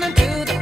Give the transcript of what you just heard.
gonna do the